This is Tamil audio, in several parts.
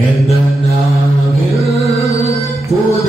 എന്തെന്നാവിൽ പുതു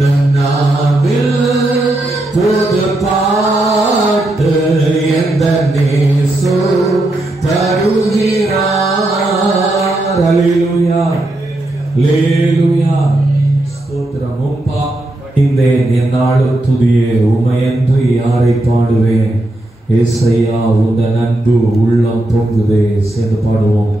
பாடுவேன் ஏசையா உந்த நன்பு உள்ளம் பொங்குதே. சேர்ந்து பாடுவோம்.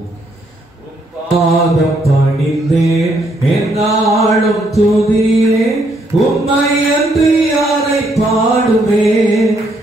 பாதம் பணிந்தே என்னாலும் துதியே உம்மை என்று யாரை பாடுமே.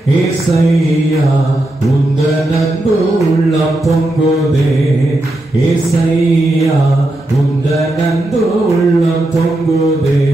ஏசையா உந்த நன்பு உள்ளம் பொங்குதே. ஏசையா உந்த நன்பு உள்ளம் பொங்குதே.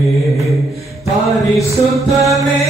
பரிசுத்தமே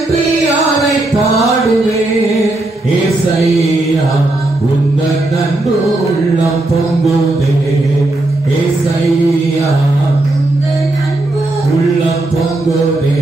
என்று யாரை பாடுவேன்? ஏசையா உந்தன் அன்பு உள்ளம் பொங்குதே ஏசையா உள்ளம் பொங்குதே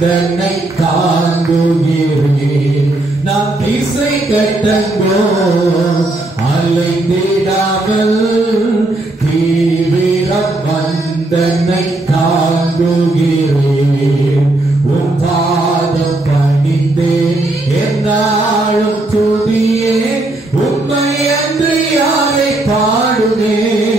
தன்னை தாங்குகிறேன். நாம் திசை கட்டங்கோ அலைந்தே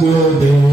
will be.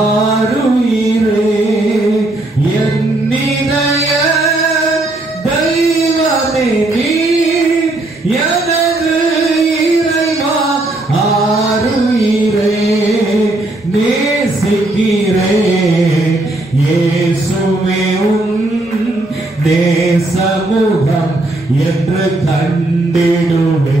கண்டிடுவே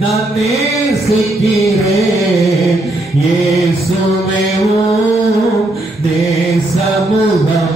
நான் நேசிக்கிறேன். இயேசுவேவும் தேசமுகம்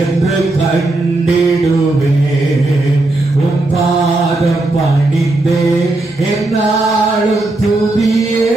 என்று கண்டிடுவே உன் பாதம் பணிந்தே என்னாலும் துதியே.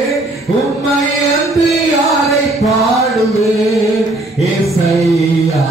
உம்மை என்று யாரை பாடுவே? இசையா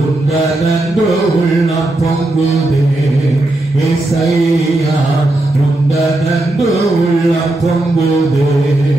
உண்ட பொங்குதே இசையா la tombe de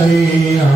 இசையா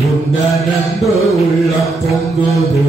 உன்னன்பு உள்ள பொங்குதே.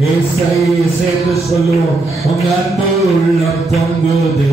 இசை சேர்ந்து சொல்லுவோம். உங்க அன்பு உள்ள பொங்குதே.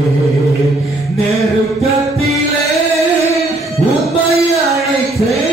நெருக்கத்திலே உண்மை அழைத்தே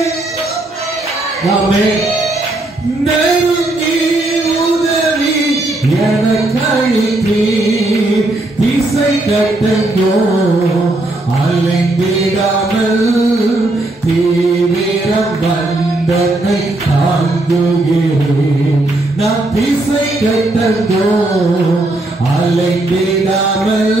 கட்டங்கோம் அலைந்திடாமல்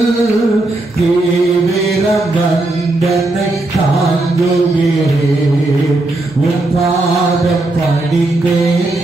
தீவிரம் வந்தனை தாங்குகிறேன் உன் பாதம் பணிந்தேன்.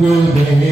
good day.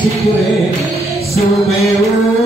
secure, sube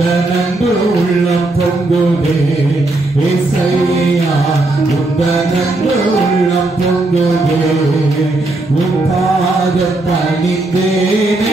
இந்த நன்றி உள்ளம் பொங்குதே இசையா இந்த உள்ளம் பொங்குதே உன் பாத பணிந்தேனே.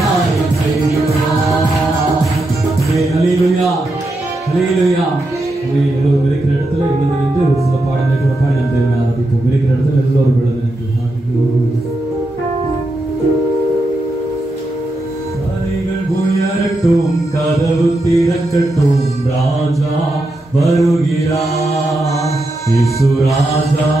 இயேசு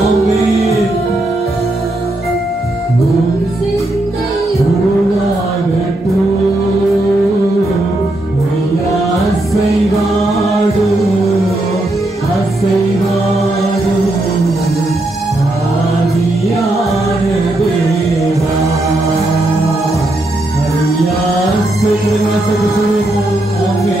ಕೃಷ್ಣ ಸದ್ಗುರು ಹಾಗೆ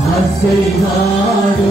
ಹಾಸ್ಯ ಹಾಡು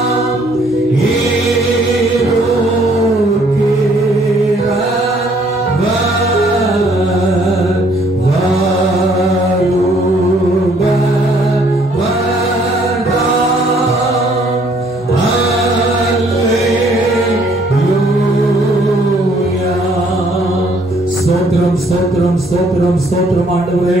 ஸ்தோத்திரம் ஆண்டவரே.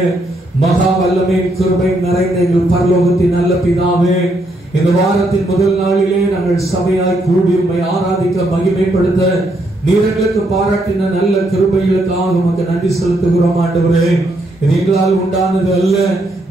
மகா வல்லமே கிருபை நிறைந்த எங்கள் பரலோகத்தின் நல்ல பிதாவே. இந்த வாரத்தின் முதல் நாளிலே நாங்கள் சபையாய் கூடி உண்மை ஆராதிக்க மகிமைப்படுத்த நீரங்களுக்கு பாராட்டின நல்ல கிருபைகளுக்காக உமக்கு நன்றி செலுத்துகிறோம் ஆண்டவரே. இது எங்களால் உண்டானது அல்ல.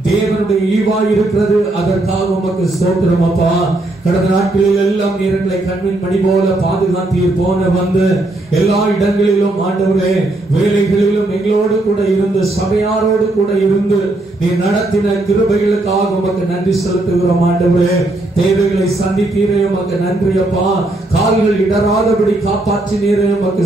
தேவனுடைய ஈவா இருக்கிறது. அதற்காக உமக்கு ஸ்தோத்திரம் அப்பா. கடந்த நாட்களில் எல்லாம் நேரங்களை கண்மின் மணி போல பாதுகாத்தீர் போன வந்து எல்லா இடங்களிலும் ஆண்டவரே வேலைகளிலும் எங்களோடு கூட இருந்து சபையாரோடு கூட இருந்து நீ நடத்தின கிருபைகளுக்காக உமக்கு நன்றி செலுத்துகிறோம் ஆண்டவரே. தேவைகளை சந்தித்தீரே உமக்கு நன்றி அப்பா. கால்கள் இடராதபடி காப்பாற்றினீரே உமக்கு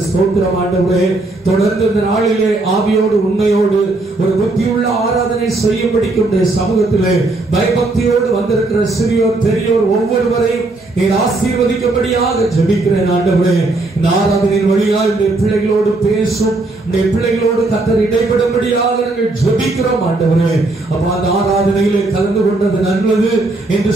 ஸ்தோத்திரம் ஆண்டவரே. தொடர்ந்து இந்த நாளிலே ஆவியோடு உண்மையோடு ஒரு புத்தியுள்ள ஆராதனை செய்யும்படிக்கு சமூகத்திலே பயபக்தியோடு வந்திருக்கிற சிறியோர் பெரியோர் ஒவ்வொருவரையும் நீர் ஆசீர்வதிக்கும்படியாக ஜெபிக்கிறேன் ஆண்டவரே. இந்த ஆராதனையின் வழியாக இந்த பிள்ளைகளோடு பேசும் இந்த பிள்ளைகளோடு கத்தர் இடைபடும்படியாக நாங்கள் ஜெபிக்கிறோம் ஆண்டவரே. அப்ப அந்த ஆராதனையிலே கலந்து கொண்டது நல்லது என்று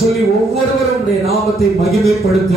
சொல்லி ஒவ்வொருவரும் நாமத்தை மகிமைப்படுத்த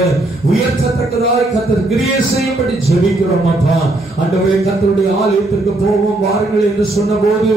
உயர்த்தத்தக்கதாய் கத்தர் கிரியை செய்யும்படி ஜெபிக்கிறோம் அப்பா. ஆண்டவரே கத்தருடைய ஆலயத்திற்கு போவோம் வாருங்கள் என்று சொன்னபோது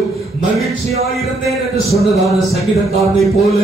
மகிழ்ச்சியாயிருந்தேன் என்று சொன்னதான சங்கீதக்காரனை போல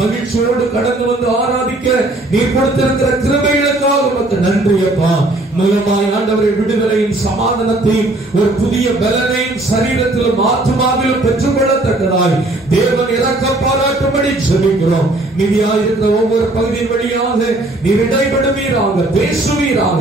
மகிழ்ச்சியோடு கடந்து வந்து ஆராதிக்க நீ கொடுத்திருக்கிற கிருபைகளுக்காக உமக்கு நன்றி அப்பா. மூலமாய் ஆண்டவரை விடுதலையும் சமாதானத்தையும் ஒரு புதிய பலனையும் சரீரத்திலும் ஆத்மாவிலும் பெற்றுக்கொள்ளத்தக்கதாய் தேவன் இறக்க பாராட்டும்படி ஜெபிக்கிறோம். நிதியாக இருந்த ஒவ்வொரு பகுதியின் வழியாக நீர் இடைபடுவீராக பேசுவீராக.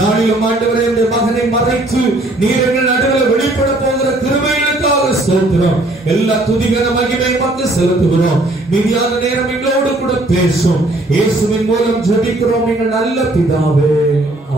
நாளிலும் ஆண்டவரை இந்த மகனை மறைத்து நீர் எங்கள் நடுவில் வெளிப்பட போகிற கிருபைகளுக்காக ஸ்தோத்திரம் எல்லா துதிகர மகிமை மக்கள் செலுத்துகிறோம். மீதியான நேரம் எங்களோடு கூட பேசும். இயேசுவின் மூலம் ஜெபிக்கிறோம் எங்கள் நல்ல பிதாவே.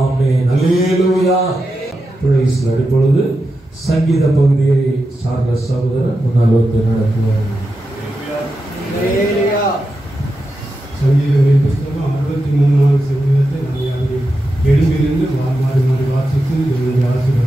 ஆமென். அல்லேலூயா. பிரைஸ் இப்பொழுது சங்கீத பகுதியை சார்ந்த சகோதரர் முன்னால் வந்து நடத்துவார் சங்கீதங்களின் புஸ்தகம் அறுபத்தி மூணாவது சங்கீதத்தை நான் எழுந்திருந்து மாறி மாறி வாசித்து என்னுடைய ஆசீர்வாதம்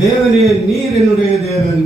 தேவனே நீர் என்னுடைய தேவன்.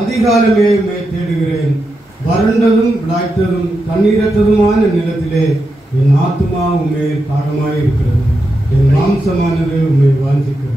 அதிகாலமே உண்மை தேடுகிறேன். வறண்டதும் விளாய்த்ததும் தண்ணீரற்றதுமான நிலத்திலே என் ஆத்துமா உண்மை தாகமாய் இருக்கிறது என் மாம்சமானது உண்மை வாஞ்சிக்கிறது.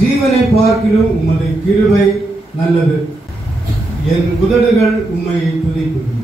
ஜீவனை பார்க்கிலும் உமது கிருவை நல்லது. என் உதடுகள் உண்மையை துதிக்கும்.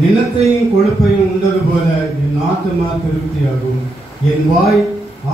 நிலத்தையும் கொழுப்பையும் உண்டது போல என் ஆத்மா திருப்தியாகும். என் வாய்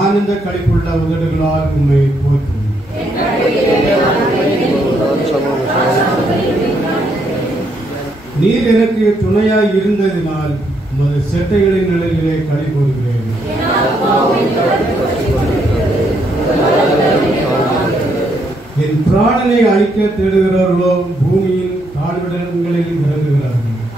ஆனந்த கழிப்புள்ள உதடுகளால் உண்மை போற்றும். நீர் எனக்கு துணையாய் இருந்ததினால் உமது செட்டைகளின் நிலையிலே களி கூறுகிறேன் என் பிராணனை அழிக்க தேடுகிறவர்களோ பூமியின் தாழ்விடங்களில் இறங்குகிறார்கள்.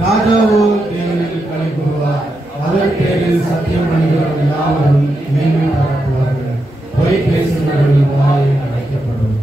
ராஜாவோ தேவனில் களி கூறுவார் அவர் பேரில் சத்தியம் பண்ணுகிறவர் யாவரும் மேன்மை பரப்புவார்கள் பொய் பேசுகிறவர்கள் வாயை அடைக்கப்படும்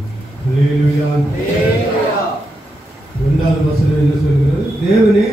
இரண்டாவது வசனம் என்ன சொல்கிறது தேவனே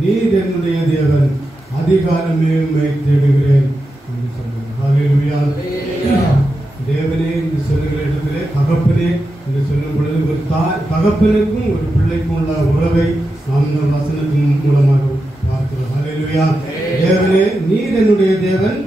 நீர் என்னுடைய தேவன் அதிகாரம் தேடுகிறேன் என்று சொன்னார். ஹalleluya. தேவனே என்று சொல்லுகிற இடத்திலே தகப்பனே என்று சொல்லும் பொழுது ஒரு தாய் தகப்பனுக்கும் ஒரு பிள்ளைக்கும் உள்ள உறவை நாம் இந்த வசனத்தின் மூலமாக பார்க்கிறோம். அலையிலுயா தேவனே நீர் என்னுடைய தேவன்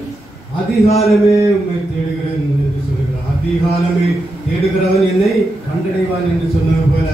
அதிகாலமே உண்மை தேடுகிறேன் என்று சொல்கிறார் அதிகாலமே தேடுகிறவன் என்னை கண்டடைவான் என்று சொன்னது போல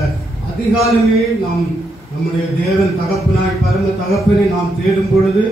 அதிகாலமே நாம் நம்முடைய தேவன் தகப்பனாய் பரம தகப்பனை நாம் தேடும் பொழுது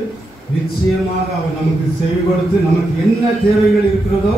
நிச்சயமாக அவர் நமக்கு செவி கொடுத்து நமக்கு என்ன தேவைகள் இருக்கிறதோ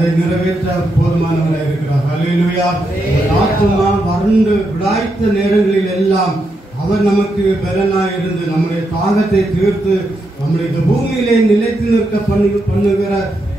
அதை நிறைவேற்ற போதுமானவராக இருக்கிறார். ஹalleluya. ஒரு ஆத்துமா வறண்டு விடாய்த்த நேரங்களில் எல்லாம் அவர் நமக்கு பலனா இருந்து நம்முடைய தாகத்தை தீர்த்து நம்முடைய இந்த பூமியிலே நிலைத்து நிற்க பண்ணு பண்ணுகிற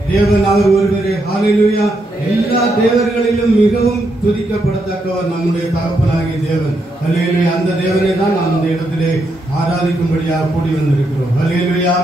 தேவன் அவர் ஒருவரே. ஹாலிலுயா எல்லா தேவர்களிலும் மிகவும் துதிக்கப்படத்தக்கவர் நம்முடைய தகப்பனாகிய தேவன். ஹalleluya. அந்த தேவனை தான் நாம் அந்த இடத்திலே ஆராதிக்கும்படியாக கூடி வந்திருக்கிறோம். ஹalleluya.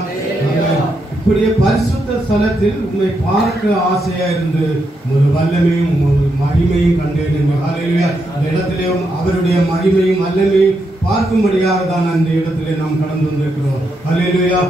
அப்படியே பரிசுத்த ஸ்தலத்தில் உண்மை பார்க்க ஆசையா இருந்து ஒரு வல்லமையும் ஒரு மகிமையும் கண்டேன் என்று ஹalleluya. இந்த இடத்திலே அவருடைய மகிமையும் வல்லமையும் பார்க்கும்படியாக தான் அந்த இடத்திலே நாம் கடந்து வந்திருக்கிறோம். அலையிலுயா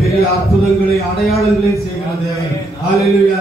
பெரிய அற்புதங்களை அடையாளங்களை செய்கிற தேவன் ஹalleluya.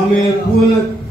ஆமே பூன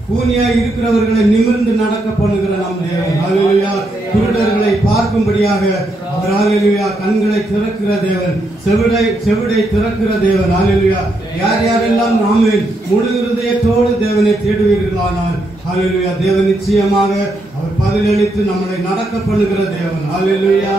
கூனியா இருக்கிறவர்களை நிமிர்ந்து நடக்க பண்ணுகிற நம் தேவன். அலையிலுயா குருடர்களை பார்க்கும்படியாக அவர் ஹalleluya கண்களை திறக்கிற தேவன் செவிடை செவிடை திறக்கிற தேவன் ஹalleluya. யார் யாரெல்லாம் நாமே முழு இருதயத்தோடு தேவனை தேடுவீர்களானால் ஹalleluya. தேவன் நிச்சயமாக அவர் பதிலளித்து நம்மளை நடக்க பண்ணுகிற தேவன் ஹalleluya.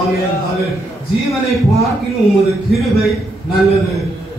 ஆமென் ஹalleluya ஜீவனை பார்க்கிலும் உமது கிருபை நல்லது.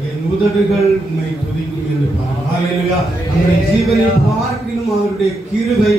என் உதடுகள் உண்மை துதிக்கும் என்று பாருங்கள் ஹalleluya. நம்முடைய ஜீவனை பார்க்கிலும் அவருடைய கிருபை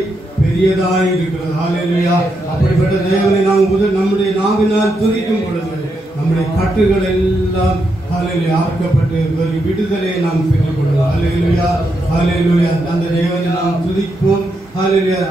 பெரியதாய் இருக்கிறது. ஹalleluya அப்படிப்பட்ட தேவனை நாம் முதல் நம்முடைய நாவினால் துதிக்கும் பொழுது நம்முடைய கட்டுகள் எல்லாம் ஹalleluya ஆர்க்கப்பட்டு ஒரு விடுதலையை நாம் பெற்றுக் கொள்ளலாம் ஹalleluya ஹalleluya அந்த தேவனை நாம் துதிப்போம். ஹalleluya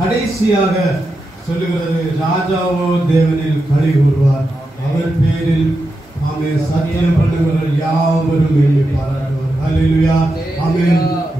கடைசியாக சொல்லுகிறது ராஜாவோ தேவனில் கழி கூறுவார். அவர் பேரில் ஆமே சத்தியம் பண்ணுகிறவர் யாவரும் என்னை பாராட்டுவார் ஹalleluya ஆமே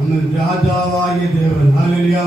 உன் ராஜாவாகிய தேவன். ஹalleluya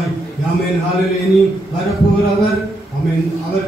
ஆமென் இனி வரப்போகிறவர் அவர்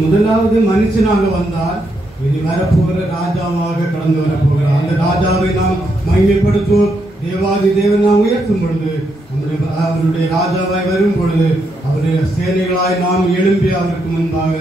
முதலாவது மனுஷனாக வந்தார். இனி வரப்போகிற ராஜாவாக கடந்து வரப்போகிறார். அந்த ராஜாவை நாம் மகிமைப்படுத்துவோம். தேவாதி தேவன் நாம் உயர்த்தும் பொழுது நம்முடைய அவருடைய ராஜாவாய் வரும் பொழுது அவருடைய சேனைகளாய் நாம் எழும்பி அவருக்கு முன்பாக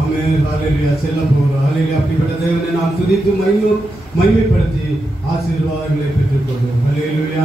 அமேன் ஹalleluya செல்ல போகிறோம் அலையா அப்படிப்பட்ட தேவனை நாம் துதித்து மகிமை மகிமைப்படுத்தி ஆசீர்வாதங்களை பெற்றுக்கொள்வோம் ஹalleluya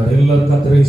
Praise God. எல்லார் கர்த்தரை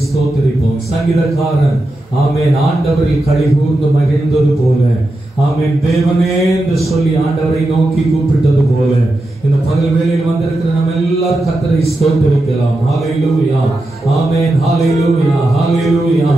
சங்கீதக்காரன் ஆமேன். ஆண்டவரில் களி கூர்ந்து மகிழ்ந்தது போல. ஆமேன். தேவனே என்று சொல்லி ஆண்டவரை நோக்கி கூப்பிட்டது போல. இந்த பகல் வேலையில் வந்திருக்கிற நம்ம எல்லாரும் கர்த்தரை ஸ்தோத்திரிக்கலாம். ஹalleluya. ஆமென். ஹalleluya. ஹalleluya.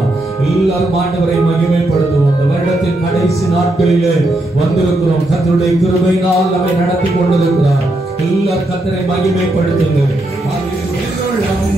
எல்லாரும் ஆண்டவரை மகிமைப்படுத்துவோம். இந்த வருடத்தின் கடைசி நாட்களிலே வந்திருக்கிறோம். கத்தருடைய கிருபையினால் நம்மை நடத்தி கொண்டிருக்கிறார். எல்லா கத்தரை மகிமைப்படுத்துங்கள்.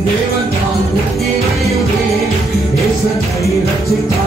தேவன் 在这一刻最大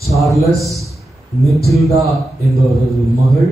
சார்லஸ் மெட்டில்டா என்பவரது மகள்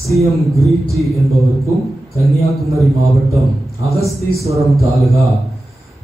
சிஎம் கிரீட்டி என்பவருக்கும் கன்னியாகுமரி மாவட்டம் அகஸ்தீஸ்வரம் தாலுகா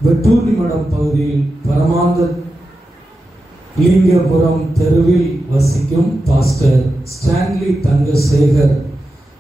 வெட்டூர்ணி மடம் பகுதியில் பரமாந்த லிங்கபுரம் தெருவில் வசிக்கும் பாஸ்டர் ஸ்டான்லி தங்கசேகர்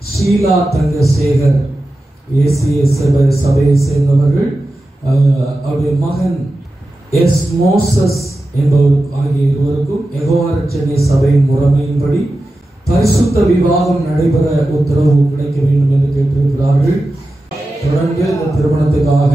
ஷீலா தங்கசேகர் ஏசிய சபை சபையை சேர்ந்தவர்கள் அவருடைய மகன் எஸ் மோசஸ் என்பவரும் ஆகிய இருவருக்கும் எகோவாரச்சனை சபையின் முறைமையின்படி பரிசுத்த விவாகம் நடைபெற உத்தரவு கிடைக்க வேண்டும் என்று கேட்டிருக்கிறார்கள். தொடர்ந்து இந்த திருமணத்துக்காக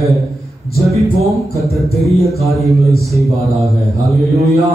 ஜபிப்போம். கத்த பெரிய காரியங்களை செய்வாராக. ஹalleluya.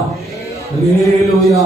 ஹalleluya.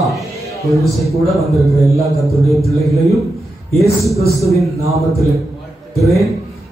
ஒரு விசை கூட வந்திருக்கிற எல்லா கத்தருடைய பிள்ளைகளையும் இயேசு கிறிஸ்துவின் நாமத்தில்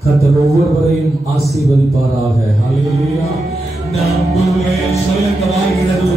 கத்தர் ஒவ்வொருவரையும் ஆசீர்வதிப்பாராக. ஹalleluya. நம்புவேன் சொல்லுங்க வாழ்கிறது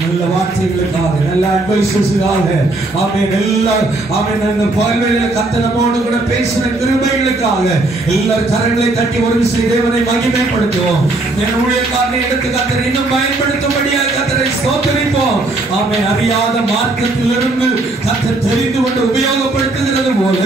நல்ல வார்த்தைகளுக்காக நல்ல அட்வைசஸுக்காக ஆமே நல்ல ஆமே நல்ல பார்வையில கத்த கூட பேசின கிருபைகளுக்காக எல்லாரும் கரங்களை தட்டி ஒரு செய்ய தேவனை மகிமைப்படுத்துவோம். என் ஊழியக்காரனை எடுத்து கத்தரை இன்னும் பயன்படுத்தும்படியாக கத்தரை சோதரிப்போம் ஆமே அறியாத மார்க்கத்திலிருந்து கத்தை தெரிந்து கொண்டு உபயோகப்படுத்துகிறது போல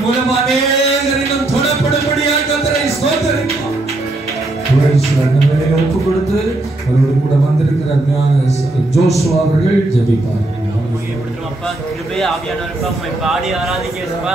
மூலமாக அநேகரிடம் தொடப்படும்படியாக கத்தரை சோதரிப்போம் ஸ்தோத்தரிப்பார் ஒப்பு கொடுத்து அவரோடு கூட வந்திருக்கிற அருமையான ஜோஷுவா அவர்கள் ஜபிப்பார் அப்பா உண்மை பாடி ஆராதிக்கிறப்பா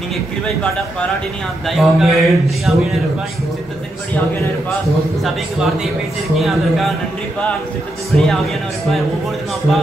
நீங்க கிருபை பாட்ட பாராட்டினீங்க அந்த தயவுக்காக ஆமென். நன்றி ஆவியானவர்ப்பா எங்க சித்தத்தின்படி ஆவியானவர்ப்பா ஸ்தோத்திரம். சபைக்கு வார்த்தையை பேசியிருக்கீங்க. அதற்காக நன்றிப்பா. அந்த சித்தத்தின்படி ஆவியானவர்ப்பா ஒவ்வொருத்தரும் அப்பா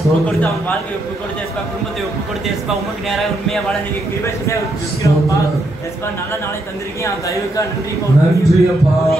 ஒப்பு கொடுத்து அவன் வாழ்க்கையை ஒப்பு கொடுத்து எஸ்பா குடும்பத்தை ஒப்பு கொடுத்து எஸ்பா உமக்கு நேராக உண்மையா வாழ நீங்க கிருபை சுமையா வைக்கிறோம்ப்பா எஸ்பா நல்ல நாளை தந்திருக்கீங்க. அந்த தயவுக்காக நன்றிப்பா.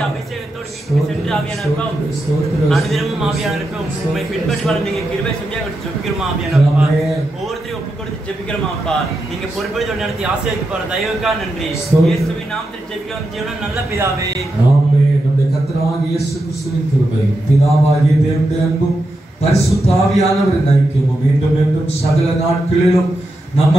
அபிஷேகத்தோடு வீட்டுக்கு சென்று ஸ்தோத்திரம். அனுதினமும் ஆவியானவருக்கு உண்மை பின்பற்றி நீங்க கிருபை சுமையா ஜெபிக்கிறோமா ஆவியானவர்ப்பா. ஆமென். ஒவ்வொருத்தரையும் ஒப்பு கொடுத்து ஜெபிக்கிறோமாப்பா. நீங்க பொறுப்பெடுத்து நடத்தி ஆசையாக்கி போற தயவுக்கா நன்றி. இயேசுவின் நாமத்தில் ஜெபிக்கிறோம். ஜீவனம் நல்ல பிதாவே. ஆமே நம்முடைய கர்த்தராகிய இயேசு கிறிஸ்துவின் கிருபை. பிதாவாகிய தேவனுடைய அன்பும் பரிசுத்த ஆவியானவரின் ஐக்கியமும் மீண்டும் மீண்டும் சகல நாட்களிலும் நம்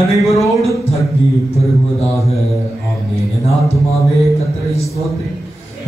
அனைவரோடும் தங்கி பெறுவதாக. ஆமென். என் ஆத்துமாவே கர்த்தரை ஸ்தோத்திரி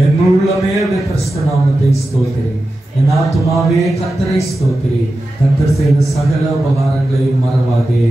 என் உள்ளமே அவருடைய பிரஸ்த நாமத்தை ஸ்தோத்திரி என் ஆத்துமாவே கர்த்தரை ஸ்தோத்திரி கர்த்தர் செய்த சகல உபகாரங்களையும் மறவாதே.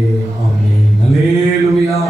ஆமென். அல்லேலூயா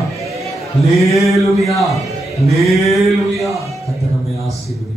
அல்லேலூயா அல்லேலூயா கர்த்தர் நம்மை ஆசீர்வதி